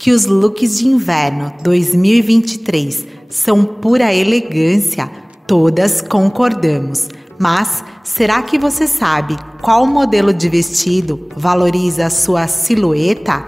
que os looks de inverno 2023 são pura elegância, todas concordamos. Mas será que você sabe qual modelo de vestido valoriza a sua silhueta?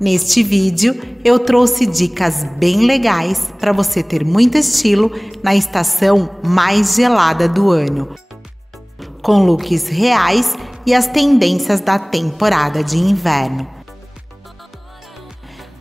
Neste vídeo eu trouxe dicas bem legais para você ter muito estilo na estação mais gelada do ano, com looks reais e as tendências da temporada de inverno.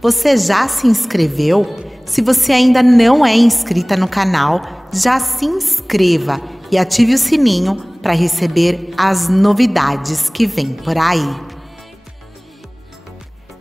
Você já se inscreveu? Se você ainda não é inscrita no canal, já se inscreva e ative o sininho para receber as novidades que vêm por aí.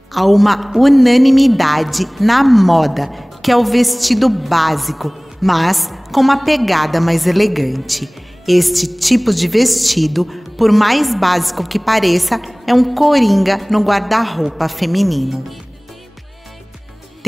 Há uma unanimidade na moda, que é o vestido básico, mas com uma pegada mais elegante. Este tipo de vestido, por mais básico que pareça, é um coringa no guarda-roupa feminino.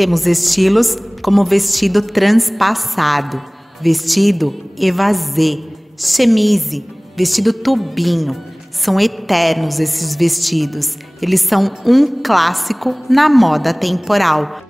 Temos estilos como vestido transpassado, vestido evasê, chemise, vestido tubinho. São eternos esses vestidos. Eles são um clássico na moda temporal.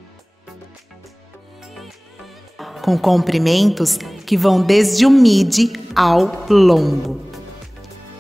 Com comprimentos que vão desde o midi ao longo,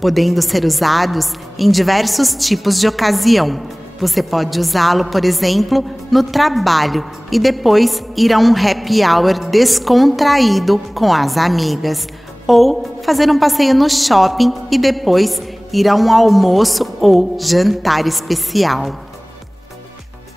podendo ser usados em diversos tipos de ocasião você pode usá-lo, por exemplo, no trabalho e depois ir a um happy hour descontraído com as amigas, ou fazer um passeio no shopping e depois ir a um almoço ou jantar especial.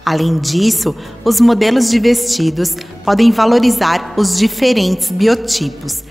Além disso, os modelos de vestidos podem valorizar os diferentes biotipos.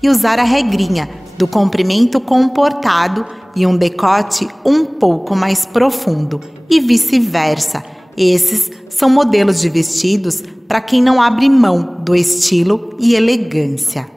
E usar a regrinha do comprimento comportado e um decote um pouco mais profundo, e vice-versa. Esses são modelos de vestidos para quem não abre mão do estilo e elegância.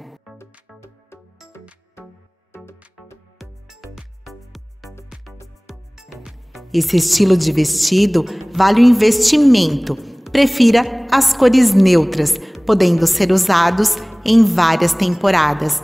Esse estilo de vestido vale o investimento. Prefira as cores neutras, podendo ser usados em várias temporadas,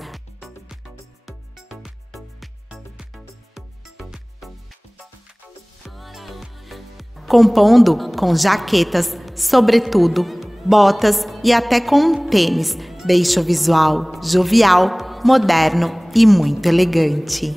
compondo com jaquetas, sobretudo, botas e até com um tênis, deixa o visual jovial, moderno e muito elegante.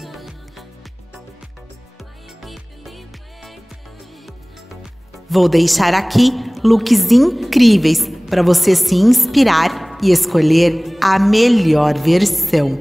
Vou deixar aqui looks incríveis para você se inspirar e escolher a melhor versão.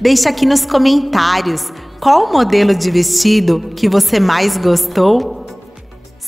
Deixe aqui nos comentários qual modelo de vestido que você mais gostou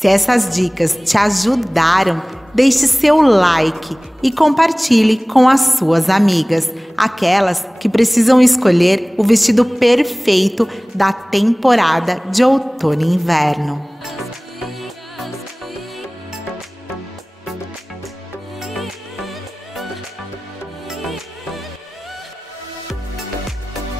se essas dicas te ajudaram, deixe seu like e compartilhe com as suas amigas, aquelas que precisam escolher o vestido perfeito da temporada de outono e inverno.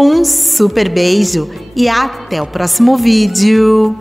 Um super beijo e até o próximo vídeo!